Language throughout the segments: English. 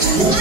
Vamos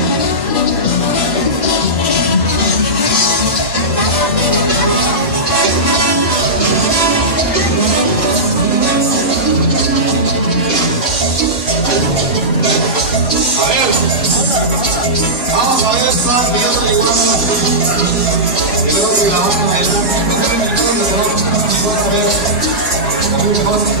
Oh,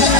ver.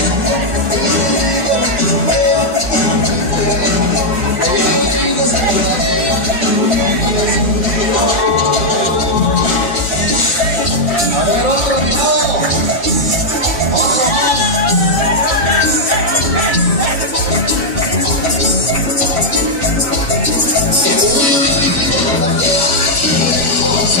A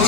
la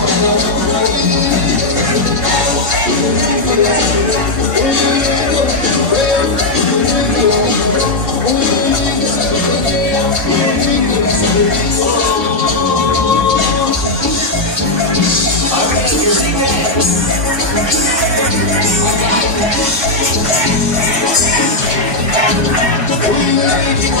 vez, ahí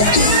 está.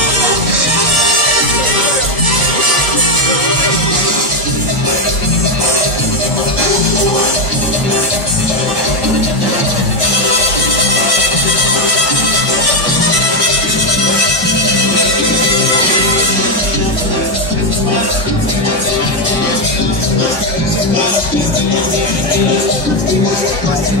go.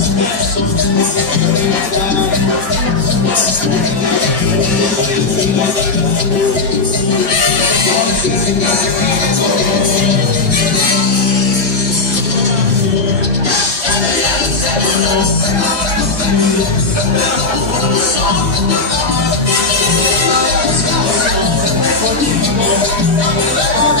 Let's go.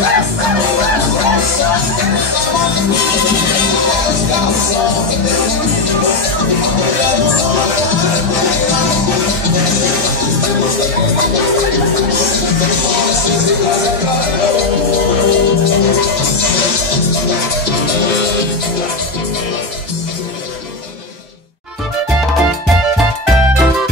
I'm so